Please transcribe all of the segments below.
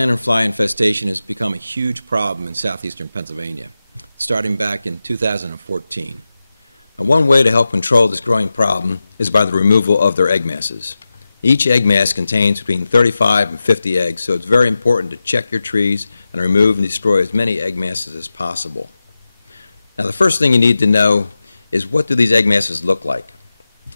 infestation has become a huge problem in southeastern Pennsylvania, starting back in 2014. And one way to help control this growing problem is by the removal of their egg masses. Each egg mass contains between 35 and 50 eggs, so it's very important to check your trees and remove and destroy as many egg masses as possible. Now, the first thing you need to know is what do these egg masses look like?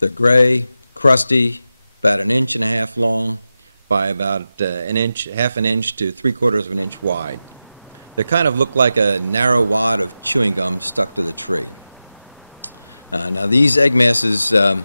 They're gray, crusty, about an inch and a half long by about uh, an inch, half an inch to three quarters of an inch wide. They kind of look like a narrow wad of chewing gum stuck uh, now, these egg masses um,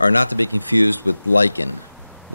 are not to be confused with lichen.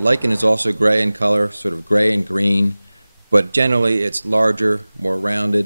Lichen is also gray in color, so gray and green, but generally it's larger, more rounded,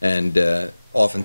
and uh, often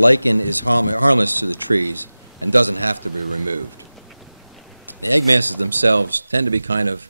lichen is harmless in trees and doesn't have to be removed. Egg masses themselves tend to be kind of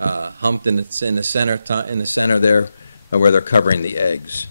uh, humped in the, in the center in the center there, uh, where they're covering the eggs.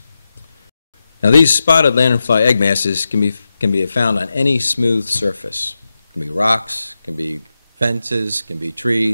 Now, these spotted lanternfly egg masses can be can be found on any smooth surface. Can be rocks, can be fences, can be trees.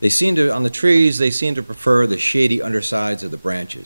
They seem to, on the trees, they seem to prefer the shady undersides of the branches.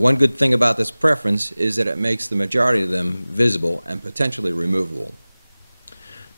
The one good thing about this preference is that it makes the majority of them visible and potentially removable.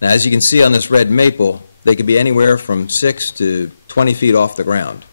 Now, as you can see on this red maple, they could be anywhere from 6 to 20 feet off the ground.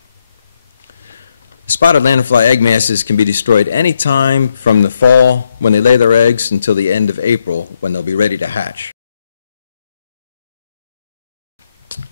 Spotted lanternfly egg masses can be destroyed any time from the fall when they lay their eggs until the end of April when they'll be ready to hatch.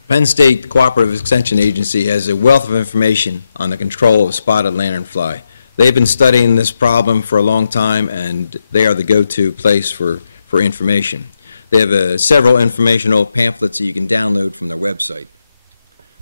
Penn State Cooperative Extension Agency has a wealth of information on the control of spotted lanternfly. They've been studying this problem for a long time and they are the go-to place for, for information. They have uh, several informational pamphlets that you can download from the website.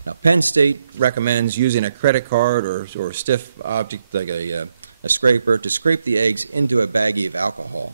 Now, Penn State recommends using a credit card or, or a stiff object like a, uh, a scraper to scrape the eggs into a baggie of alcohol.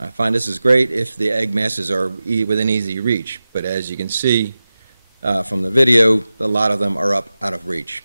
I find this is great if the egg masses are e within easy reach, but as you can see uh, from the video, a lot of them are up out of reach.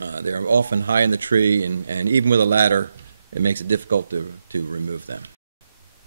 Uh, they're often high in the tree, and, and even with a ladder, it makes it difficult to, to remove them.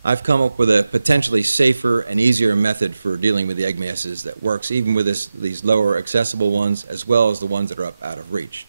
I've come up with a potentially safer and easier method for dealing with the egg masses that works even with this, these lower accessible ones as well as the ones that are up out of reach.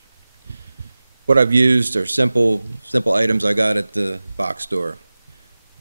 What I've used are simple, simple items I got at the box store.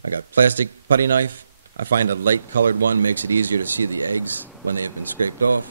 I got plastic putty knife. I find a light colored one makes it easier to see the eggs when they have been scraped off.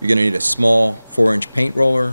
You're going to need a small inch paint roller.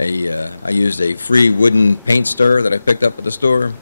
A, uh, I used a free wooden paint stir that I picked up at the store.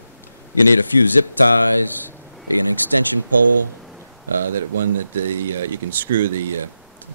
You need a few zip ties, extension pole, uh, that one that the uh, you can screw the uh,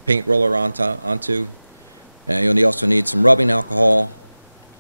paint roller on top, onto.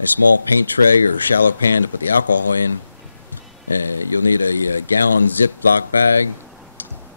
a small paint tray or shallow pan to put the alcohol in. Uh, you'll need a, a gallon Ziploc bag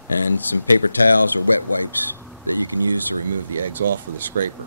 and some paper towels or wet wipes that you can use to remove the eggs off with a scraper.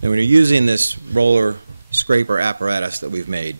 And when you're using this roller scraper apparatus that we've made,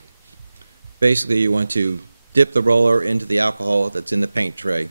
basically you want to dip the roller into the alcohol that's in the paint tray.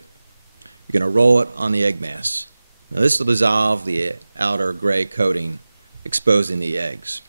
You're going to roll it on the egg mass. Now this will dissolve the outer gray coating, exposing the eggs.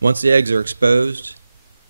Once the eggs are exposed,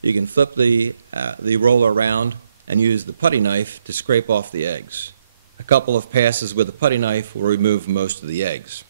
you can flip the, uh, the roller around and use the putty knife to scrape off the eggs. A couple of passes with the putty knife will remove most of the eggs.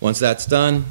Once that's done,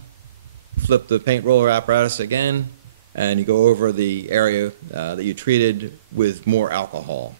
flip the paint roller apparatus again and you go over the area uh, that you treated with more alcohol.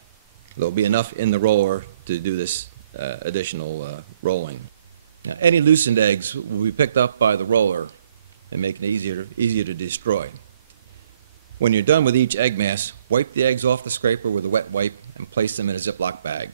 There'll be enough in the roller to do this uh, additional uh, rolling. Now, any loosened eggs will be picked up by the roller and make it easier, easier to destroy. When you're done with each egg mass, wipe the eggs off the scraper with a wet wipe and place them in a Ziploc bag.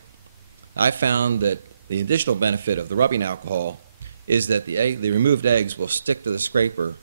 I found that the additional benefit of the rubbing alcohol is that the, egg, the removed eggs will stick to the scraper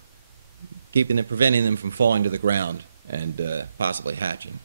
keeping them, preventing them from falling to the ground and uh, possibly hatching.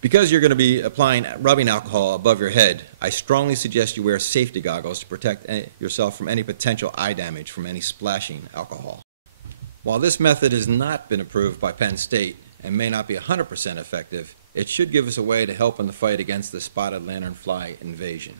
Because you're going to be applying rubbing alcohol above your head, I strongly suggest you wear safety goggles to protect yourself from any potential eye damage from any splashing alcohol. While this method has not been approved by Penn State and may not be 100% effective, it should give us a way to help in the fight against the spotted lanternfly invasion.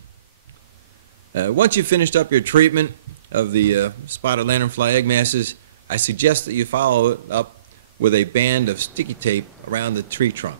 Uh, once you've finished up your treatment of the uh, spotted lanternfly egg masses, I suggest that you follow it up with a band of sticky tape around the tree trunk.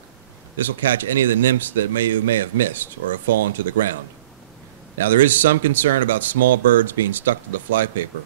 This will catch any of the nymphs that may, you may have missed or have fallen to the ground. Now, there is some concern about small birds being stuck to the flypaper.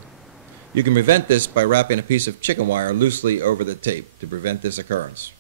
You can prevent this by wrapping a piece of chicken wire loosely over the tape to prevent this occurrence.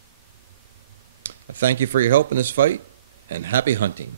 I thank you for your help in this fight, and happy hunting.